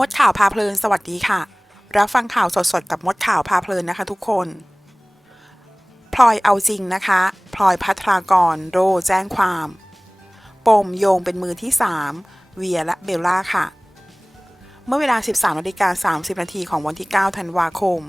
มดข่าวพาเพลินสวัสดีค่ะ รับฟังข่าวสดๆ กับมดข่าวพาเพลินนะคะทุกคน พลอยเอาจริงนะคะ พลอยพัทรากรโรแจ้งความ ปมโยงเป็นมือที่ 3 เวียและเบลล่าค่ะ เมื่อเวลา 13นาฬิกา30 นาทีของวันที่ 9 ธันวาคม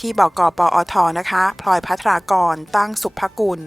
ที่บกปอทนะคะ พลอยพัทรากรตั้งสุภกุล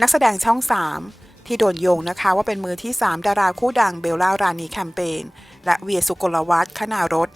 นักแสดงช่อง 3 ที่โดนโยงนะคะว่าเป็นมือที่ 3 ดาราคู่ดังเบลล่ารานีแคมเปญและเวียสุกลวัฒน์ขนารถ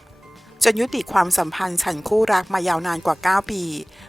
จนยุติความสัมพันธ์ฉันคู่รักมายาวนานกว่า 9 ปี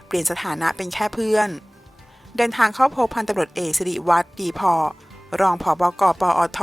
เปลี่ยนสถานะเป็นแค่เพื่อน เดินทางเข้าพบพันตำรวจเอกสิริวัตรดีพอ รองผบกปอท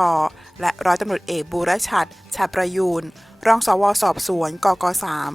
และร้อยตำรวจเอกบูรชัดชาประยูน รองสวสอบสวนกก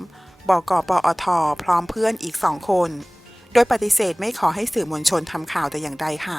3บกปอท พร้อมเพื่อนอีกสองคน โดยปฏิเสธไม่ขอให้สื่อมวลชนทำข่าวแต่อย่างใดค่ะ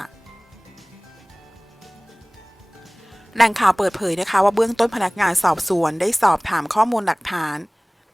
แหล่งข่าวเปิดเผยนะคะว่าเบื้องต้นพนักงานสอบสวนได้สอบถามข้อมูลหลักฐาน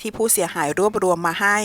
ที่ผู้เสียหายรวบรวมมาให้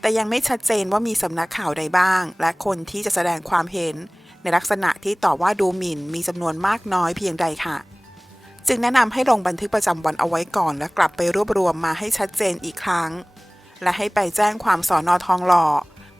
แต่ยังไม่ชัดเจนว่ามีสำนักข่าวใดบ้าง และคนที่จะแสดงความเห็น ในลักษณะที่ต่อว่าดูหมิ่นมีจำนวนมากน้อยเพียงใดค่ะ จึงแนะนำให้ลงบันทึกประจำวันเอาไว้ก่อน และกลับไปรวบรวมมาให้ชัดเจนอีกครั้ง และให้ไปแจ้งความสอนอทองหล่อ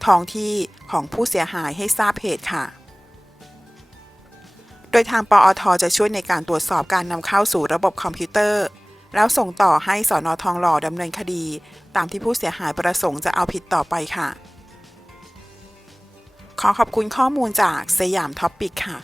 ท้องที่ของผู้เสียหายให้ทราบเหตุค่ะ โดยทางปอทจะช่วยในการตรวจสอบการนำเข้าสู่ระบบคอมพิวเตอร์ แล้วส่งต่อให้สอนอทองหล่อดำเนินคดี ตามที่ผู้เสียหายประสงค์จะเอาผิดต่อไปค่ะ ขอขอบคุณข้อมูลจากสยามท็อปปิกค่ะ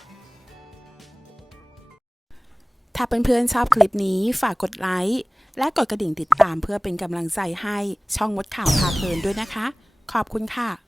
ถ้าเพื่อนๆชอบคลิปนี้ฝากกดไลค์และกดกระดิ่งติดตามเพื่อเป็นกำลังใจให้ช่องมดข่าวพาเพลินด้วยนะคะ ขอบคุณค่ะ